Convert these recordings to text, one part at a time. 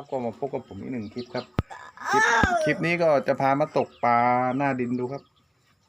พบกับผมอีกหนึ่งคลิปครับคลิปคลิปนี้ก็จะพามาตกปลาหน้าดินดูครับ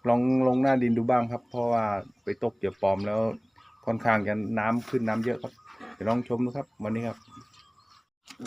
ลองลงหน้าดินดูบ้างครับ เพราะว่าไปตกเหยื่อปลอมแล้วค่อนข้างจะน้ำขึ้นน้ำเยอะครับเดี๋ยวลองชมดูครับ วันนี้ครับ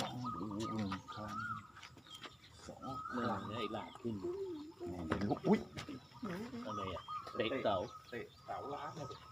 ลองดูหนึ่งครั้งสองเมื่อไหร่ไอ้หลาดขึ้นลูกอุ้ยอะไรอะเตะเสาเตะเสาล้างเลย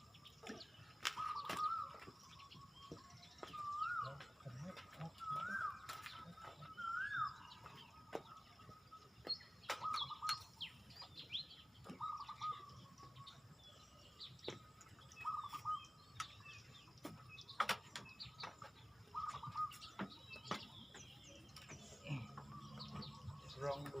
ลองดู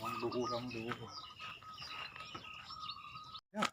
ลองดูลองดู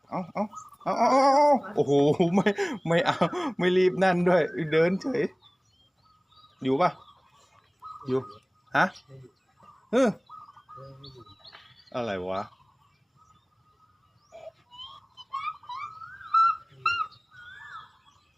เอาเอาเอาเอาเอาเอาโอ้โห ไม่ ไม่เอา ไม่รีบนั่นด้วย เดินเฉย อยู่ปะอยู่ ฮะเอออะไรวะ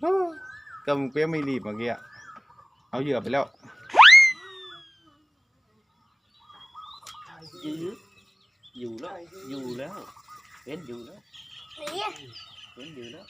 เออกำเปี้ยไม่รีบเมื่อกี้เอาเหยื่อไปแล้ว ยืดอยู่แล้ว อยู่แล้วเป็นอยู่แล้วนี่เป็นอยู่แล้ว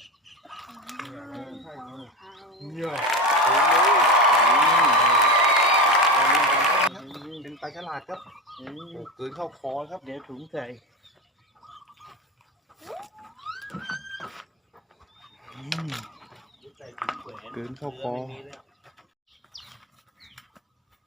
เป็นปลาฉลาดครับเอโอ้อเกินเข้าคอครับ เดี๋ยวถุงใส่ใส่ถุงแขวนเกินเข้าคอไม่มีแล้ว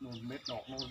นู่นเม็ดดอกนู่น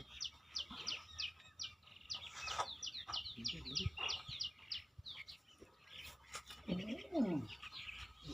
โอ้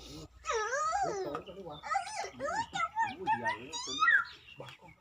โหตัวนี้วะ โอ้ยใหญ่เลยตัวนี้บังกล้อง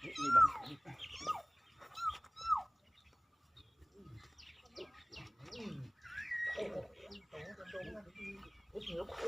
เฮ้ยนี่บังกล้อง โ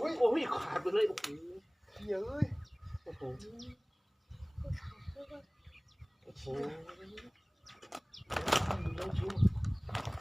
อ้ยโอ้ยขาดไปเลย โอ้โหเยอะเลยโอ้โหโอ้โห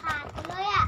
ขาดไปเลยอะ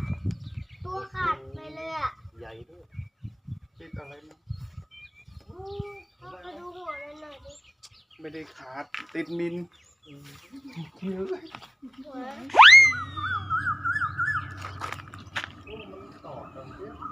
ตัวขาดไปเลยอะใหญ่ด้วยติดอะไรมั้งเอาไปดูหัวมันหน่อยดิไม่ได้ขาดติดมินเยอะเลย หัว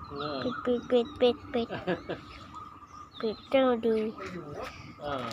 เออ ปิดปิดปิดปิดปิดปิดเจ้าดูไม่อยู่วะเออ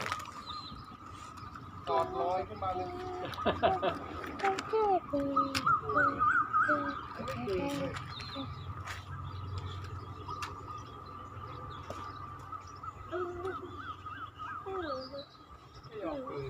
ตอดลอยขึ้นมาเลยไม่ออกเลย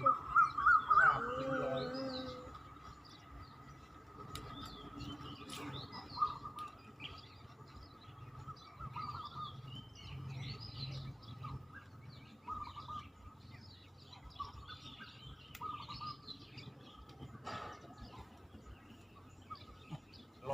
ขาดติดลอย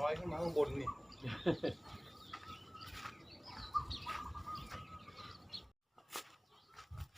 ลอยขึ้นมาข้างบนนี่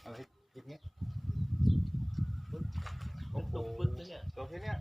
อะไรผิดเงี้ยโอ้โหตกปึ๊ดนึงอะตัวแค่เนี้ย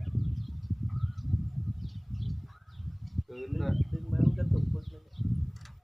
เกินดึเลงยดึงมามันก็ตกปึ๊ดนึงอะ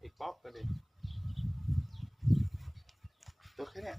อีกป๊อกก็ดิตัวแค่เนี้ย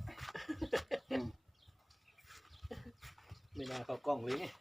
ไม่น่าเข้ากล้องเลย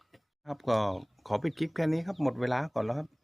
ครับก็ขอปิดคลิปแค่นี้ครับหมดเวลาก่อนแล้วครับ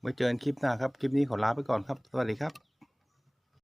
ไว้เจอกันคลิปหน้าครับ คลิปนี้ขอลาไปก่อนครับ สวัสดีครับ